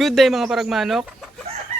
Good day mga paragmanok.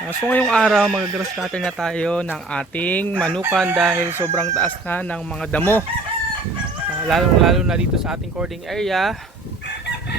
Uh, so ngayong araw mag-grass na tayo ng ating manukan dahil sobrang taas na ng mga damo. Uh, lalong lalo na dito sa ating cording area.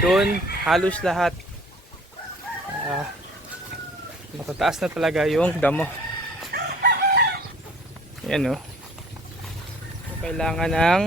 Doon halos lahat uh, matataas na talaga yung damo. Yan o. So, kailangan ng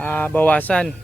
ah, bawasan.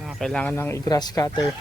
Ah, kailangan ng i-grass cutter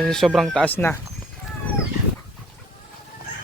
kasi sobrang taas na.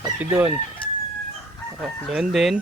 Pati doon. Oh, ganun din.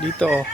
Dito oh.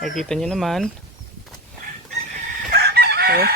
Makikita nyo naman. Oh.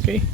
okay.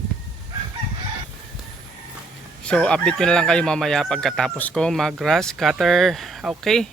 So update ko na lang kayo mamaya pagkatapos ko mag grass cutter. Okay.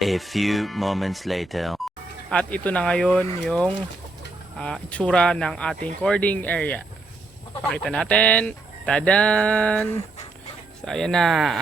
A few moments later. At ito na ngayon yung ah, itsura ng ating cording area. Pakita natin. Tadan! So, ayan na.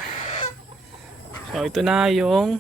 So, ito na yung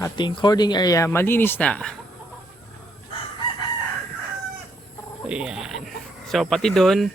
ating cording area. Malinis na. Ayan. So, pati doon,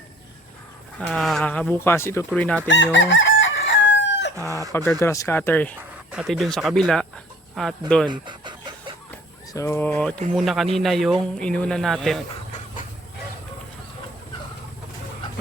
ah, bukas itutuloy natin yung ah, pag-grass cutter. Pati doon sa kabila at doon. So, ito muna kanina yung inuna natin.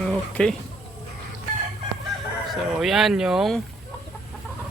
Okay. So, yan yung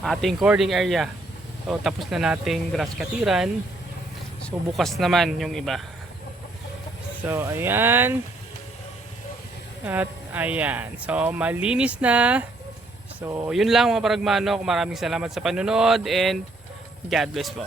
ating cording area. So, tapos na nating grass katiran. So, bukas naman yung iba. So, ayan. At, ayan. So, malinis na. So, yun lang mga paragmanok. Maraming salamat sa panonood and God bless po.